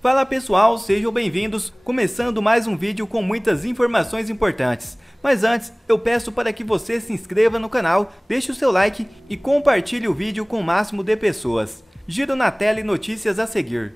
Fala pessoal, sejam bem-vindos, começando mais um vídeo com muitas informações importantes. Mas antes, eu peço para que você se inscreva no canal, deixe o seu like e compartilhe o vídeo com o máximo de pessoas. Giro na tela e notícias a seguir.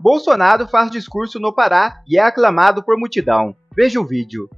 Bolsonaro faz discurso no Pará e é aclamado por multidão. Veja o vídeo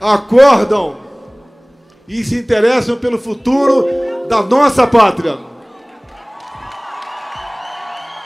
acordam e se interessam pelo futuro da nossa pátria.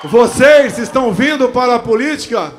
Vocês estão vindo para a política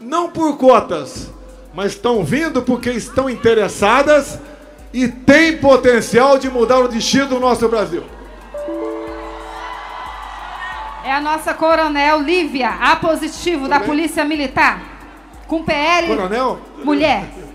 não por cotas, mas estão vindo porque estão interessadas e têm potencial de mudar o destino do nosso Brasil. É a nossa coronel Lívia, A positivo da Polícia Militar, com PL. Coronel? Mulher.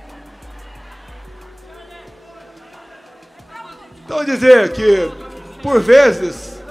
Então dizer que, por vezes,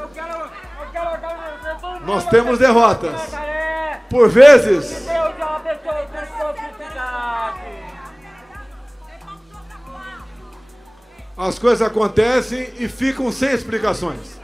nós temos derrotas. Por vezes, as coisas acontecem e ficam sem explicações.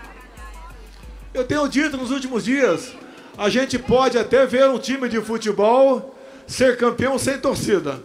Eu tenho dito nos últimos dias, a gente pode até ver um time de futebol ser campeão sem torcida.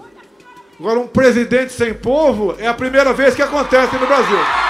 Agora, um presidente sem povo é a primeira vez que acontece no Brasil.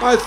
Mas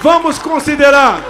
vamos considerar.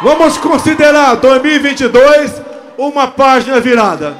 Vamos considerar 2022 uma página virada.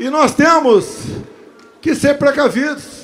E nós temos que ser precavidos.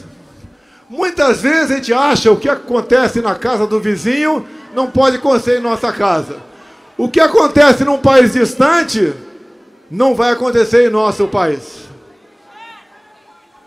Muitas vezes a gente acha o que acontece na casa do vizinho não pode acontecer em nossa casa. O que acontece num país distante não vai acontecer em nosso país.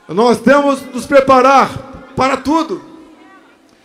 Nós temos nos preparar para tudo.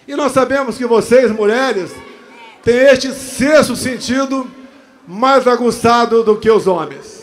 E nós sabemos que vocês, mulheres, têm este sexto sentido mais aguçado do que os homens.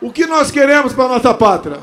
O que nós queremos para a nossa pátria?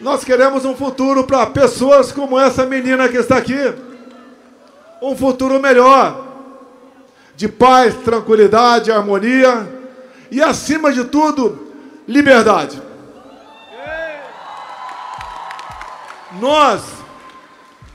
Nós queremos um futuro para pessoas como essa menina que está aqui. Um futuro melhor, de paz, tranquilidade, harmonia e, acima de tudo, liberdade. Nós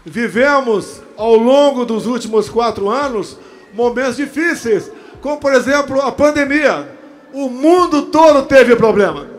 vivemos ao longo dos últimos quatro anos momentos difíceis, como por exemplo a pandemia. O mundo todo teve problema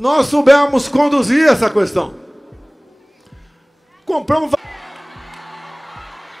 nós soubemos conduzir essa questão. Compramos.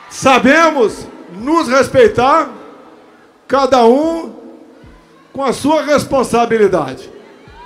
Sabemos nos respeitar, cada um com a sua responsabilidade.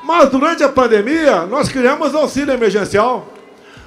Mas durante a pandemia, nós criamos auxílio emergencial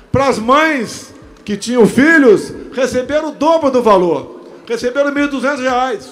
para as mães que tinham filhos receberam o dobro do valor, receberam R$ 1.200.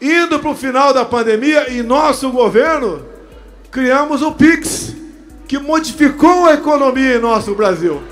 Indo para o final da pandemia, e nosso governo criamos o Pix, que modificou a economia em nosso Brasil.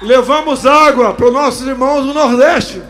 Levamos água para os nossos irmãos do Nordeste,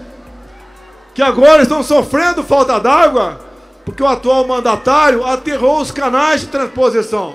que agora estão sofrendo falta d'água, porque o atual mandatário aterrou os canais de transposição.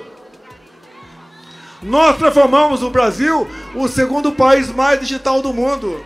Nós transformamos o Brasil o segundo país mais digital do mundo.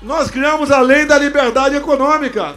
Nós criamos a lei da liberdade econômica,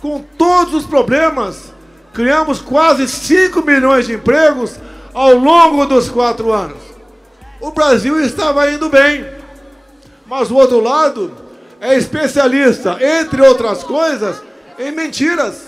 com todos os problemas Criamos quase 5 milhões de empregos ao longo dos quatro anos. O Brasil estava indo bem, mas o outro lado é especialista, entre outras coisas, em mentiras.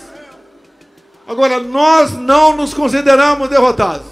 Agora, nós não nos consideramos derrotados.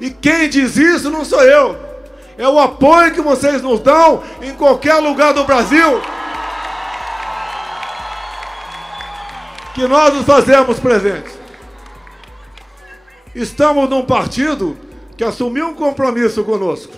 E quem diz isso não sou eu. É o apoio que vocês nos dão em qualquer lugar do Brasil. Que nós nos fazemos presentes. Estamos num partido que assumiu um compromisso conosco.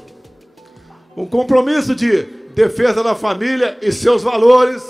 Um compromisso de defesa da família e seus valores.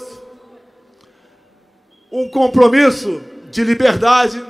Um compromisso de liberdade,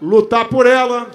lutar por ela.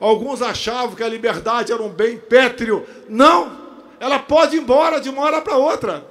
Alguns achavam que a liberdade era um bem pétreo. Não! Ela pode ir embora de uma hora para outra.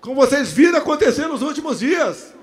Como vocês viram acontecer nos últimos dias.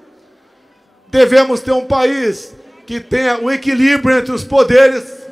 Devemos ter um país que tenha o equilíbrio entre os poderes.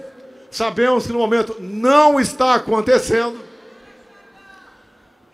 Sabemos que no momento não está acontecendo.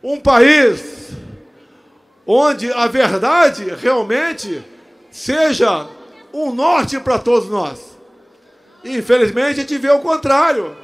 Um país onde a verdade realmente seja um norte para todos nós. Infelizmente, a gente vê o contrário.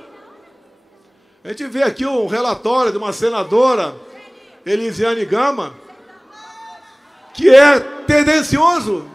A gente vê aqui um relatório de uma senadora, Elisiane Gama, que é tendencioso,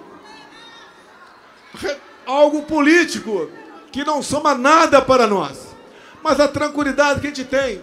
algo político, que não soma nada para nós. Mas a tranquilidade que a gente tem,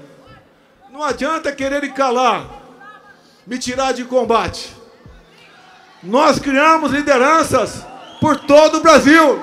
não adianta querer calar, me tirar de combate. Nós criamos lideranças por todo o Brasil.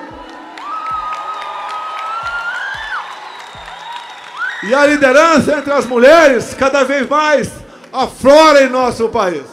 E a liderança entre as mulheres cada vez mais aflora em nosso país.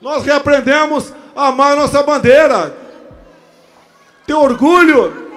Nós reaprendemos a amar nossa bandeira. Ter orgulho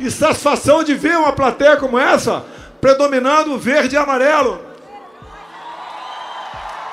e satisfação de ver uma plateia como essa predominando verde e amarelo.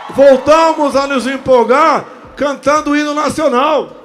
Voltamos a nos empolgar cantando o hino nacional.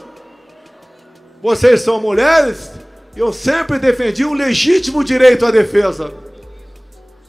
Vocês são mulheres, eu sempre defendi o legítimo direito à defesa.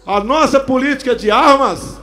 A nossa política de armas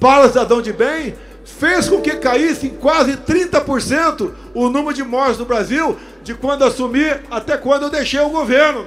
para o cidadão de bem fez com que caísse em quase 30% o número de mortes no Brasil de quando assumi até quando eu deixei o governo.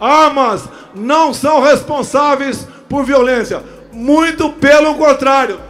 Armas não são responsáveis por violência, muito pelo contrário.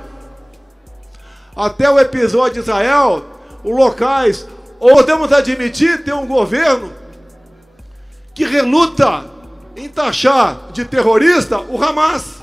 Até o episódio de Israel, os locais, podemos admitir, ter um governo que reluta em taxar de terrorista o Hamas.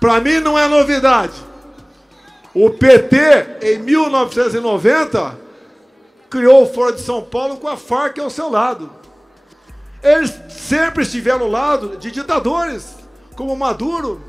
Para mim não é novidade. O PT, em 1990, criou o Foro de São Paulo com a Farc ao seu lado. Eles sempre estiveram ao lado de ditadores, como Maduro,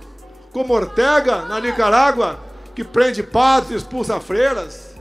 como Ortega, na Nicarágua, que prende padres e expulsa freiras.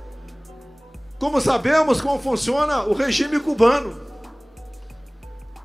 Como sabemos como funciona o regime cubano.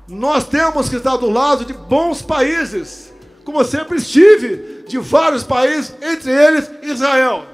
Nós temos que estar do lado de bons países, como sempre estive, de vários países, entre eles Israel.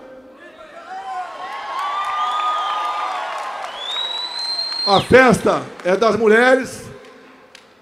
A festa é das mulheres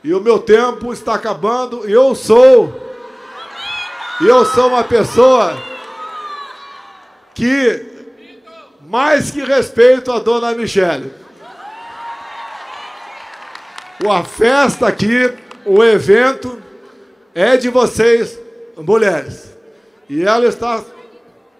e o meu tempo está acabando e eu sou eu sou uma pessoa que mais que respeito a dona Michele a festa aqui, o evento é de vocês, mulheres. E ela está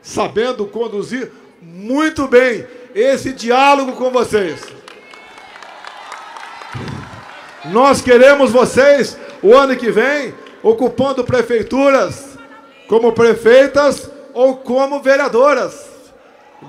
sabendo conduzir muito bem esse diálogo com vocês. Nós queremos vocês o ano que vem ocupando prefeituras como prefeitas ou como vereadoras.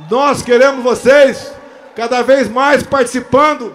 Nós queremos vocês cada vez mais participando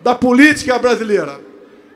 da política brasileira.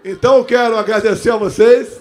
Então eu quero agradecer a vocês.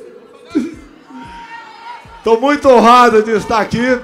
Estou muito honrado de estar aqui.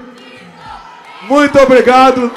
Muito obrigado.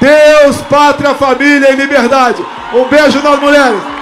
Deus, pátria, família e liberdade. Um beijo nas mulheres.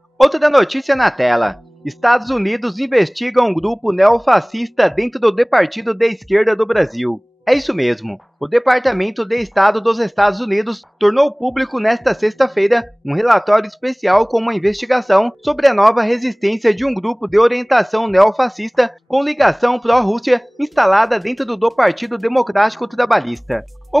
Outra notícia na tela. Estados Unidos investigam um grupo neofascista dentro do Partido de Esquerda do Brasil. É isso mesmo. O Departamento de Estado dos Estados Unidos tornou público nesta sexta-feira um relatório especial com uma investigação sobre a nova resistência de um grupo de orientação neofascista com ligação pró-Rússia instalada dentro do Partido Democrático Trabalhista. O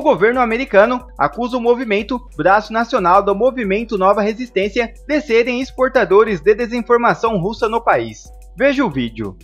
governo americano acusa o movimento, braço nacional do Movimento Nova Resistência, de serem exportadores de desinformação russa no país. Veja o vídeo.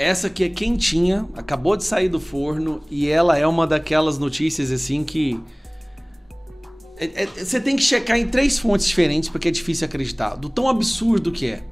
Essa aqui é quentinha, acabou de sair do forno e ela é uma daquelas notícias assim que. É, é, você tem que checar em três fontes diferentes porque é difícil acreditar, do tão absurdo que é.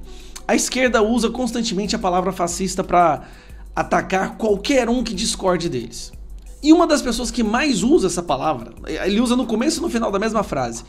A esquerda usa constantemente a palavra fascista para atacar qualquer um que discorde deles. E uma das pessoas que mais usa essa palavra, ele usa no começo e no final da mesma frase,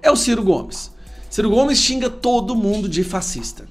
é o Ciro Gomes. Ciro Gomes xinga todo mundo de fascista.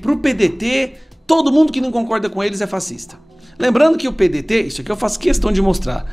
Pro PDT, Todo mundo que não concorda com eles é fascista. Lembrando que o PDT, isso aqui eu faço questão de mostrar.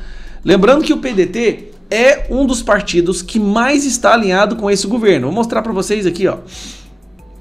Lembrando que o PDT é um dos partidos que mais está alinhado com esse governo. Vou mostrar para vocês aqui, ó.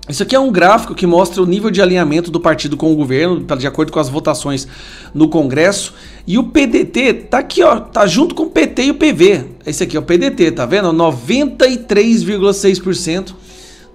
Isso aqui é um gráfico que mostra o nível de alinhamento do partido com o governo, de acordo com as votações no Congresso. E o PDT tá aqui, ó, tá junto com o PT e o PV. Esse aqui é o PDT, tá vendo? 93,6%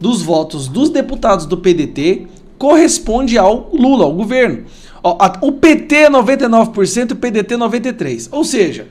dos votos dos deputados do PDT corresponde ao Lula, ao governo. O PT é 99% e o PDT 93%. Ou seja,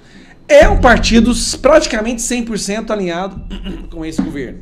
é um partido praticamente 100% alinhado com esse governo.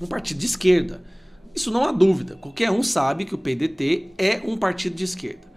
Um partido de esquerda. Isso não há dúvida. Qualquer um sabe que o PDT é um partido de esquerda.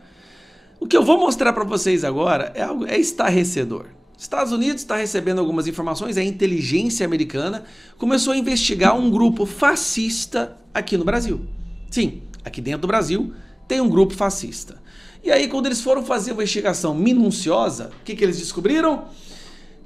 O que eu vou mostrar para vocês agora é algo é estarrecedor. Estados Unidos está recebendo algumas informações, a inteligência americana começou a investigar um grupo fascista aqui no Brasil. Sim, aqui dentro do Brasil tem um grupo fascista. E aí, quando eles foram fazer uma investigação minuciosa, o que, que eles descobriram?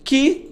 Que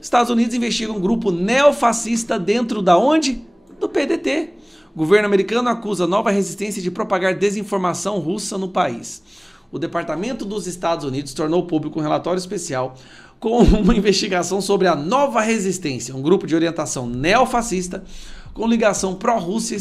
Estados Unidos investiga um grupo neofascista dentro da onde? Do PDT. O governo americano acusa nova resistência de propagar desinformação russa no país. O Departamento dos Estados Unidos tornou público um relatório especial com uma investigação sobre a nova resistência, um grupo de orientação neofascista com ligação pró-Rússia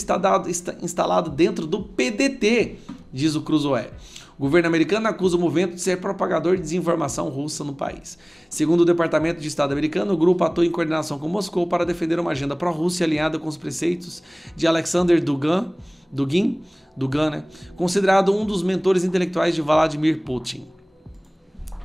instalado dentro do PDT, diz o Cruzoé. O governo americano acusa o movimento de ser propagador de desinformação russa no país. Segundo o Departamento de Estado americano, o grupo atua em coordenação com Moscou para defender uma agenda pró-Rússia alinhada com os preceitos de Alexander Dugin, Dugin, Dugin né? considerado um dos mentores intelectuais de Vladimir Putin.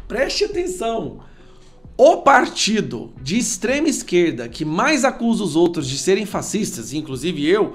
Preste atenção! O partido de extrema esquerda que mais acusa os outros de serem fascistas, inclusive eu,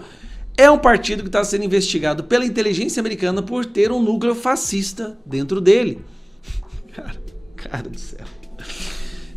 é um partido que está sendo investigado pela inteligência americana por ter um núcleo fascista dentro dele. Cara, cara do céu.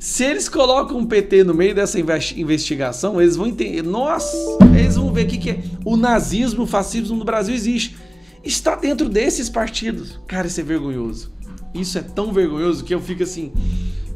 Se eles colocam um PT no meio dessa investigação, eles vão entender. Nossa, eles vão ver o que, que é. O nazismo, o fascismo no Brasil existe. Está dentro desses partidos. Cara, isso é vergonhoso. Isso é tão vergonhoso que eu fico assim.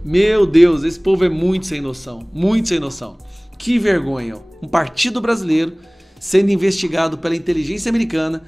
Meu Deus, esse povo é muito sem noção. Muito sem noção. Que vergonha. Um partido brasileiro sendo investigado pela inteligência americana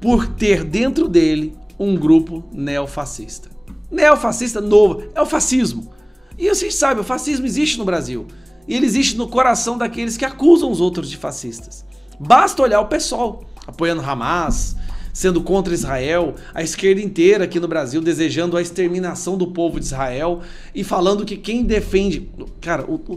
por ter dentro dele um grupo neofascista. Neofascista novo, é o fascismo. E vocês sabem, o fascismo existe no Brasil. E ele existe no coração daqueles que acusam os outros de fascistas. Basta olhar o pessoal apoiando Hamas, sendo contra Israel, a esquerda inteira aqui no Brasil desejando a exterminação do povo de Israel e falando que quem defende. Cara, o, o,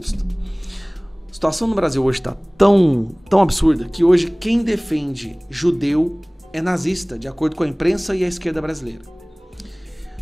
a situação no Brasil hoje está tão, tão absurda que hoje quem defende judeu é nazista, de acordo com a imprensa e a esquerda brasileira.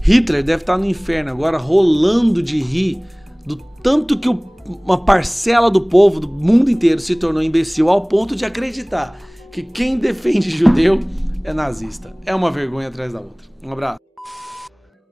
Hitler deve estar no inferno agora, rolando de rir do tanto que uma parcela do povo do mundo inteiro se tornou imbecil ao ponto de acreditar que quem defende judeu é nazista. É uma vergonha atrás da outra. Um abraço.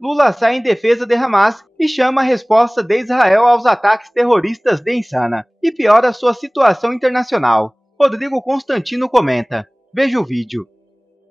Lula sai em defesa de Hamas e chama a resposta de Israel aos ataques terroristas de Insana e piora sua situação internacional. Rodrigo Constantino comenta. Veja o vídeo.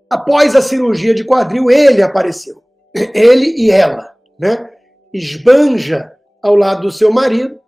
Após a cirurgia de quadril, ele apareceu. Ele e ela, né? Esbanja ao lado do seu marido.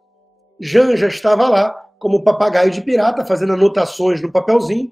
Janja estava lá como papagaio de pirata, fazendo anotações no papelzinho.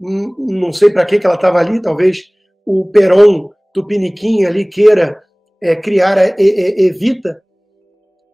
Hum, não sei para que ela estava ali, talvez o Peron Tupiniquim ali queira é, criar a Evita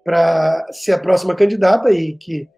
para ser a próxima candidata e que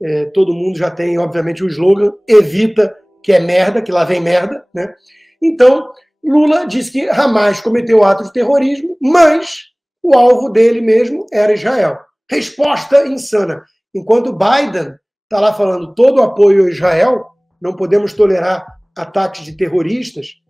é, todo mundo já tem, obviamente, o slogan Evita, que é merda, que lá vem merda. Né? Então, Lula diz que Hamas cometeu ato de terrorismo, mas o alvo dele mesmo era Israel. Resposta insana. Enquanto Biden está lá falando todo o apoio a Israel, não podemos tolerar ataques de terroristas,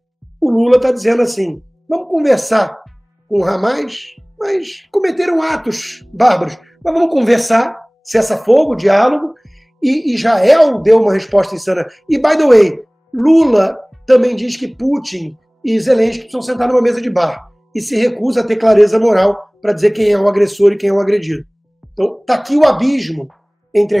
o Lula está dizendo assim: vamos conversar com o Hamas, mas cometeram atos bárbaros. Mas vamos conversar, cessa fogo, diálogo, e Israel deu uma resposta insana. E, by the way, Lula também diz que Putin e Zelensky precisam sentar numa mesa de bar e se recusa a ter clareza moral para dizer quem é o agressor e quem é o agredido. Então, está aqui o abismo entre a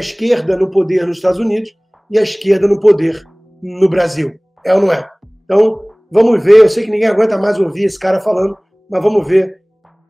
esquerda no poder nos Estados Unidos e a esquerda no poder no Brasil. É ou não é? Então, vamos ver. Eu sei que ninguém aguenta mais ouvir esse cara falando, mas vamos ver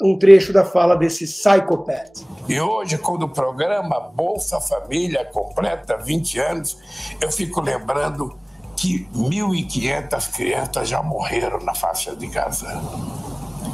um trecho da fala desse psychopath. E hoje, quando o programa Bolsa Família completa 20 anos, eu fico lembrando que 1.500 crianças já morreram na faixa de Gaza.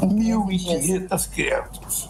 1.500 crianças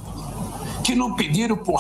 que não pediram para o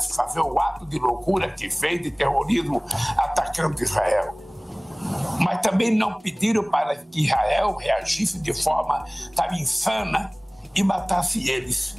Fazer o ato de loucura que fez de terrorismo atacando Israel. mas também não pediram para que Israel reagisse de forma sabe, insana e matasse eles,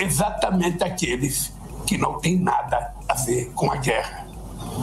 exatamente aqueles que não têm nada a ver com a guerra.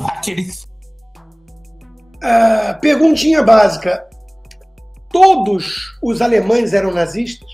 Aqueles. Uh, perguntinha básica: todos os alemães eram nazistas?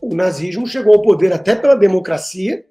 O nazismo chegou ao poder até pela democracia,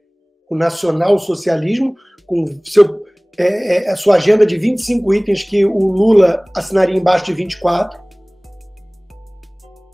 o nacional-socialismo, com seu, é, é, a sua agenda de 25 itens que o Lula assinaria embaixo de 24.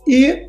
E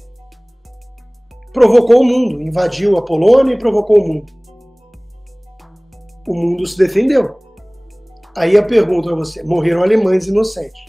provocou o mundo, invadiu a Polônia e provocou o mundo. O mundo se defendeu. Aí a pergunta a você: morreram alemães inocentes?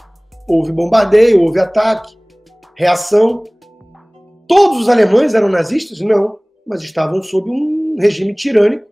Houve bombardeio, houve ataque, reação. Todos os alemães eram nazistas? Não, mas estavam sob um regime tirânico,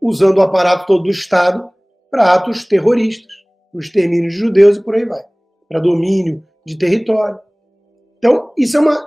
usando o aparato todo do Estado para atos terroristas, o extermínio de judeus e por aí vai, para domínio de território. Então, isso é uma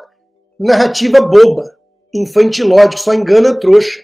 narrativa boba, infantilóide, que só engana trouxa.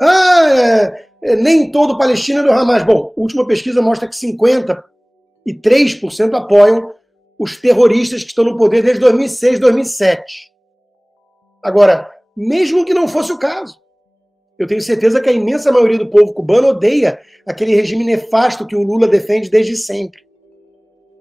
Ah, é, é, nem todo palestino é do Hamas. Bom, última pesquisa mostra que 53% apoiam os terroristas que estão no poder desde 2006, 2007. Agora, mesmo que não fosse o caso, eu tenho certeza que a imensa maioria do povo cubano odeia aquele regime nefasto que o Lula defende desde sempre.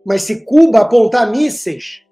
Mas se Cuba apontar mísseis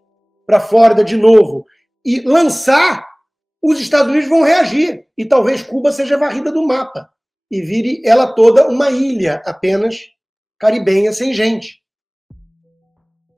para Flórida de novo e lançar, os Estados Unidos vão reagir. E talvez Cuba seja varrida do mapa e vire ela toda uma ilha apenas caribenha sem gente.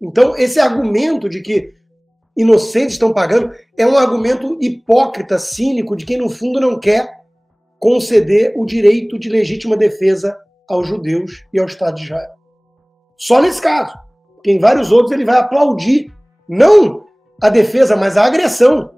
Então, esse argumento de que inocentes estão pagando é um argumento hipócrita, cínico, de quem no fundo não quer conceder o direito de legítima defesa aos judeus e ao Estado de Israel. Só nesse caso. Porque em vários outros ele vai aplaudir, não a defesa, mas a agressão.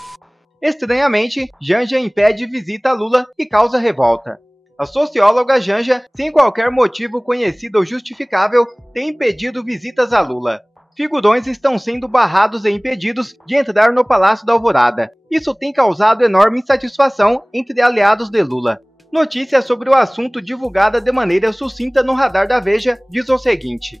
Estranhamente, Janja impede visita a Lula e causa revolta. A socióloga Janja, sem qualquer motivo conhecido ou justificável, tem impedido visitas a Lula figurões estão sendo barrados e impedidos de entrar no Palácio da Alvorada. Isso tem causado enorme insatisfação entre aliados de Lula. Notícia sobre o assunto divulgada de maneira sucinta no radar da Veja diz o seguinte: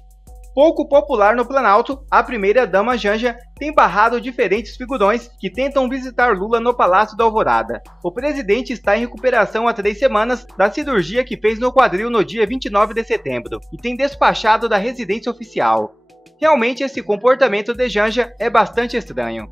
Pouco popular no Planalto, a primeira-dama Janja tem barrado diferentes figurões que tentam visitar Lula no Palácio da Alvorada. O presidente está em recuperação há três semanas da cirurgia que fez no quadril no dia 29 de setembro e tem despachado da residência oficial. Realmente esse comportamento de Janja é bastante estranho.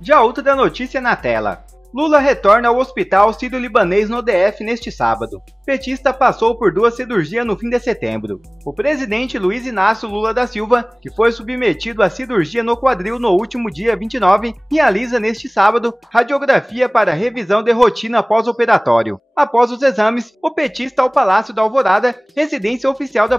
Já outra notícia na tela. Lula retorna ao hospital sírio-libanês no DF neste sábado. Petista passou por duas cirurgias no fim de setembro. O presidente Luiz Inácio Lula da Silva, que foi submetido à cirurgia no quadril no último dia 29, realiza neste sábado radiografia para revisão de rotina pós-operatório. Após os exames, o petista ao Palácio da Alvorada, residência oficial da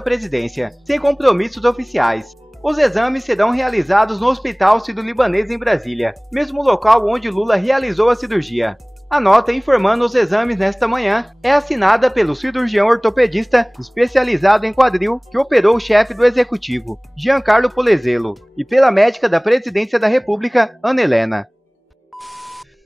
presidência, sem compromissos oficiais. Os exames serão realizados no Hospital Sírio-Libanês em Brasília, mesmo local onde Lula realizou a cirurgia. A nota informando os exames nesta manhã é assinada pelo cirurgião ortopedista especializado em quadril que operou o chefe do executivo, Giancarlo Polezelo, e pela médica da Presidência da República, Ana Helena.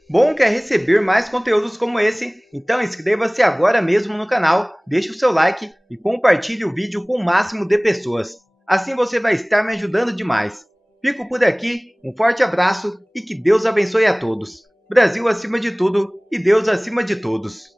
Bom, quer receber mais conteúdos como esse? Então inscreva-se agora mesmo no canal, deixe o seu like e compartilhe o vídeo com o máximo de pessoas. Assim você vai estar me ajudando demais. Fico por aqui, um forte abraço e que Deus abençoe a todos. Brasil acima de tudo e Deus acima de todos.